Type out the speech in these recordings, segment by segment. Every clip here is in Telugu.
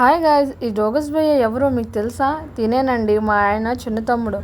హాయ్ గాయస్ ఈ జోగస్ భయ్య ఎవరో మీకు తెలుసా? తినేనండి మా ఆయన చిన్న తమ్ముడు.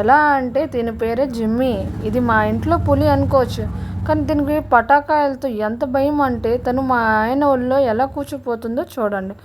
ఎలా అంటే దీని పేరే జిమ్మీ. ఇది మా ఇంట్లో పులి అనుకోవచ్చు. కానీ దీనికి పటాకాయలతో ఎంత భయం అంటే తను మా ఆయన ఒళ్ళో ఎలా కూర్చుపోతుందో చూడండి.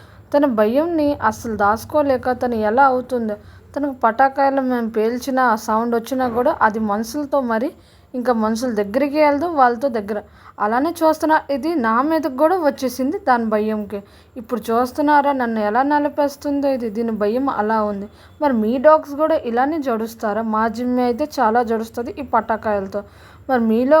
తన భయంని అస్సలు దాచుకోలేక తను ఎలా అవుతుందో తనకు పటాకాయలు మేము పేల్చిన సౌండ్ వచ్చినా కూడా అది మనుషులతో మరి ఇంకా మనుషుల దగ్గరికి వెళ్దు వాళ్ళతో దగ్గర. అలానే చూస్తున్నా ఇది నా మీదకి కూడా వచ్చేసింది దాని భయంకి. ఇప్పుడు చూస్తున్నారా నన్ను ఎలా నలిపేస్తుందో ఇది దీని భయం అలా ఉంది. మరి మీ డాగ్స్ కూడా ఇలానే జడుస్తారా? మా జిమ్మి అయితే చాలా జడుస్తుంది ఈ పటాకాయలతో. మరి మీలో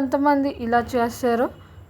ఎంతమంది ఇలా చేశారో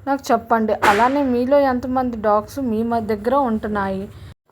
నాకు చెప్పండి. అలానే మీలో ఎంతమంది డాగ్స్ మీ దగ్గర ఉంటున్నాయి?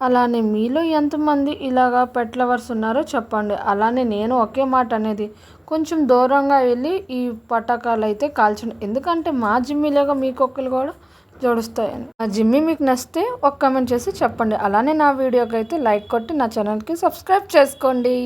అలానే మీలో ఎంతమంది ఇలాగా పెట్ లవర్స్ ఉన్నారో చెప్పండి. అలానే నేను ఒకే మాట అనేది కొంచెం దూరంగా వెళ్ళి ఈ పటాకాలు అయితే కాల్చండి ఎందుకంటే మా జిమ్మీలాగా మీ కుక్కలు కూడా జోడుస్తాయని. ఆ జిమ్మి మీకు నచ్చితే ఒక కమెంట్ చేసి చెప్పండి. అలానే నా వీడియోకి అయితే లైక్ కొట్టి నా ఛానల్కి సబ్స్క్రైబ్ చేసుకోండి.